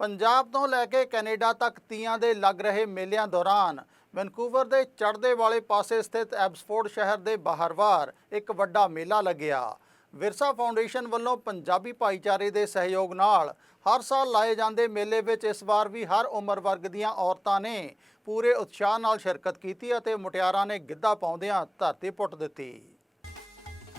ਪੰਜਾਬ ਤੋਂ ਲੈ ਕੇ ਕੈਨੇਡਾ ਤੱਕ ਤੀਆਂ ਦੇ ਲੱਗ ਰਹੇ ਮੇਲਿਆਂ ਦੌਰਾਨ ਵੈਨਕੂਵਰ ਦੇ ਚੜ੍ਹਦੇ ਵਾਲੇ ਪਾਸੇ ਸਥਿਤ ਐਬਸਫੋਰਡ ਸ਼ਹਿਰ ਦੇ ਬਾਹਰਵਾਰ ਇੱਕ ਵੱਡਾ ਮੇਲਾ ਲੱਗਿਆ। ਵਿਰਸਾ ਫਾਊਂਡੇਸ਼ਨ ਵੱਲੋਂ ਪੰਜਾਬੀ ਭਾਈਚਾਰੇ ਦੇ ਸਹਿਯੋਗ ਨਾਲ ਹਰ ਸਾਲ ਲਾਏ ਜਾਂਦੇ ਮੇਲੇ ਵਿੱਚ ਇਸ ਵਾਰ ਵੀ ਹਰ ਉਮਰ ਵਰਗ ਦੀਆਂ ਔਰਤਾਂ ਨੇ ਪੂਰੇ ਉਤਸ਼ਾਹ ਨਾਲ ਸ਼ਿਰਕਤ ਕੀਤੀ ਅਤੇ ਮੁਟਿਆਰਾਂ ਨੇ ਗਿੱਧਾ ਪਾਉਂਦਿਆਂ ਧਰਤੀ ਪੁੱਟ ਦਿੱਤੀ।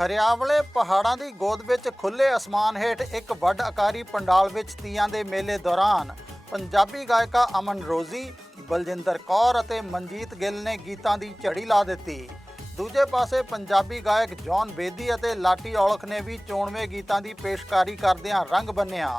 ਹਰਿਆਵਲੇ ਪਹਾੜਾਂ ਦੀ ਗੋਦ ਵਿੱਚ ਖੁੱਲੇ ਅਸਮਾਨ ਹੇਠ ਇੱਕ ਵੱਡ ਆਕਾਰੀ ਪੰਡਾਲ ਵਿੱਚ ਤੀਆਂ ਦੇ ਮੇਲੇ ਦੌਰਾਨ ਪੰਜਾਬੀ ਗਾਇਕਾ ਅਮਨ ਰੋਜ਼ੀ, ਬਲਜਿੰਦਰ ਕੌਰ ਅਤੇ ਮਨਜੀਤ ਗਿੱਲ ਨੇ ਗੀਤਾਂ ਦੀ ਝੜੀ ਲਾ ਦਿੱਤੀ। ਦੂਜੇ ਪਾਸੇ ਪੰਜਾਬੀ ਗਾਇਕ ਜੌਨ ਬੇਦੀ ਅਤੇ ਲਾਟੀ ਔਲਖ ਨੇ ਵੀ ਚੋਣਵੇਂ ਗੀਤਾਂ ਦੀ ਪੇਸ਼ਕਾਰੀ ਕਰਦਿਆਂ ਰੰਗ ਬੰਨਿਆ।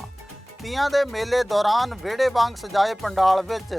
ਤੀਆਂ ਦੇ ਮੇਲੇ ਦੌਰਾਨ ਵਿਹੜੇ ਵਾਂਗ ਸਜਾਏ ਪੰਡਾਲ ਵਿੱਚ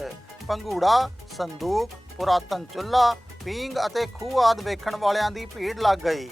ਪੰਘੂੜਾ, ਸੰਦੂਕ, ਪੁਰਾਤਨ ਚੁੱਲ੍ਹਾ ਪੀਂਗ ਅਤੇ ਖੂਹ ਆਦਿ ਵੇਖਣ ਵਾਲਿਆਂ ਦੀ ਭੀੜ ਲੱਗ ਗਈ।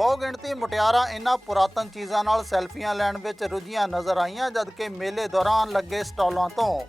ਬਹੁ ਗਿਣਤੀ ਮੁਟਿਆਰਾਂ ਇਹਨਾਂ ਪੁਰਾਤਨ ਚੀਜ਼ਾਂ ਨਾਲ ਸੈਲਫੀਆਂ ਲੈਣ ਵਿੱਚ ਰੁੱਝੀਆਂ ਨਜ਼ਰ ਆਈਆਂ, ਜਦਕਿ ਮੇਲੇ ਦੌਰਾਨ ਲੱਗੇ ਸਟਾਲਾਂ ਤੋਂ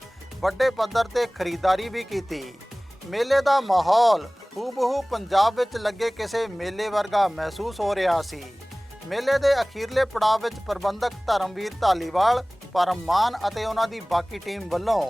ਵੱਡੇ ਪੱਧਰ ਤੇ ਖਰੀਦਦਾਰੀ ਵੀ ਕੀਤੀ। ਮੇਲੇ ਦਾ ਮਾਹੌਲ ਹੂਬਹੂ ਪੰਜਾਬ ਵਿੱਚ ਲੱਗੇ ਕਿਸੇ ਮੇਲੇ ਵਰਗਾ ਮਹਿਸੂਸ ਹੋ ਰਿਹਾ ਸੀ। ਮੇਲੇ ਦੇ ਅਖੀਰਲੇ ਪੜਾਅ ਵਿੱਚ ਪ੍ਰਬੰਧਕ ਧਰਮਵੀਰ ਧਾਲੀਵਾਲ ਪਰਮ ਮਾਨ ਅਤੇ ਉਹਨਾਂ ਦੀ ਬਾਕੀ ਟੀਮ ਵੱਲੋਂ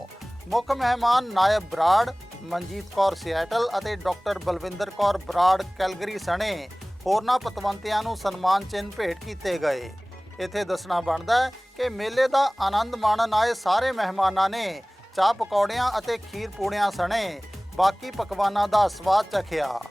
ਮੁੱਖ ਮਹਿਮਾਨ ਨਾਇਬ ਬਰਾੜ, ਮਨਜੀਤ ਕੌਰ ਸਿਆਟਲ ਅਤੇ ਡਾਕਟਰ ਬਲਵਿੰਦਰ ਕੌਰ ਬਰਾੜ ਕੈਲਗਰੀ ਸਣੇ ਹੋਰਨਾਂ ਪਤਵੰਤਿਆਂ ਨੂੰ ਸਨਮਾਨ ਚਿੰਨ੍ਹ ਭੇਟ ਕੀਤੇ ਗਏ। ਇੱਥੇ ਦੱਸਣਾ ਬਣਦਾ ਹੈ ਕਿ ਮੇਲੇ ਦਾ ਆਨੰਦ ਮਾਣਨ ਆਏ ਸਾਰੇ ਮਹਿਮਾਨਾਂ ਨੇ ਚਾਹ ਪਕੌੜਿਆਂ ਅਤੇ ਖੀਰ ਪੂੜਿਆਂ ਸਣੇ। ਬਾਕੀ ਪਕਵਾਨਾਂ ਦਾ ਸਵਾਦ ਚਖਿਆ।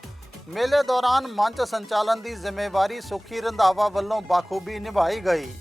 ਮੇਲੇ ਦੌਰਾਨ ਮੰਚ ਸੰਚਾਲਨ ਦੀ ਜ਼ਿੰਮੇਵਾਰੀ ਸੁਖੀ ਰੰਧਾਵਾ ਵੱਲੋਂ ਬਾਖੂਬੀ ਨਿਭਾਈ ਗਈ।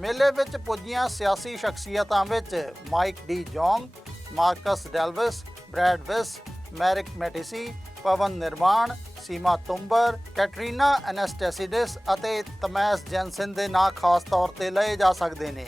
ਮੇਲੇ ਵਿੱਚ ਪੁੱਜੀਆਂ ਸਿਆਸੀ ਸ਼ਖਸੀਅਤਾਂ ਵਿੱਚ Mike De Jong, Marcus Delvis, Brad Vis, ਮੈਰਿਕ ਮੈਟਿਸੀ, ਪਵਨ ਨਿਰਮਾਣ ਸੀਮਾ ਤੁੰਬਰ, ਕੈਟਰੀਨਾ ਐਨਸਟੈਸਿਡਿਸ ਅਤੇ ਤਮੈਸ ਜੈਨਸਨ ਦੇ ਨਾਂ ਖਾਸ ਤੌਰ ਤੇ ਲਏ ਜਾ ਸਕਦੇ ਨੇ।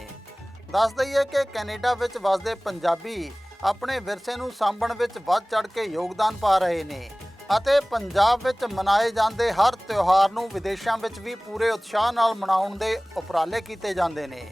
ਦੱਸ ਦਈਏ ਕਿ ਕੈਨੇਡਾ ਵਿੱਚ ਵਸਦੇ ਪੰਜਾਬੀ ਆਪਣੇ ਵਿਰਸੇ ਨੂੰ ਸਾਂਭਣ ਵਿੱਚ ਵੱਧ ਚੜ ਕੇ ਯੋਗਦਾਨ ਪਾ ਰਹੇ ਨੇ ਅਤੇ ਪੰਜਾਬ ਵਿੱਚ ਮਨਾਏ ਜਾਂਦੇ ਹਰ ਤਿਉਹਾਰ ਨੂੰ ਵਿਦੇਸ਼ਾਂ ਵਿੱਚ ਵੀ ਪੂਰੇ ਉਤਸ਼ਾਹ ਨਾਲ ਮਨਾਉਣ ਦੇ ਉਪਰਾਲੇ ਕੀਤੇ ਜਾਂਦੇ ਨੇ।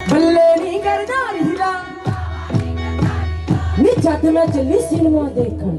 ਬੱਲੇ ਨਹੀਂ ਕਰਦਾ ਹੀਰਾ ਨੀ ਜਦ ਮੈਂ ਚੱਲੀ ਸਿਨੇਮਾ ਦੇਖਣ।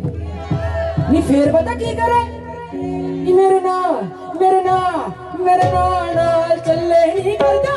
ਨੀ ਫੇਰ ਪਤਾ ਕੀ ਕਰੇ? ਨੀ ਮੇਰੇ ਨਾਲ ਮੇਰੇ ਨਾਲ ਮੇਰੇ ਨਾਲ ਨਾਲ ਚੱਲੇ ਨਹੀਂ ਕਰਦਾ।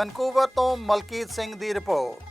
ਵੈਨਕੂਵਰ ਤੋਂ ਮਲਕੀਤ ਸਿੰਘ ਦੀ ਰਿਪੋਰਟ।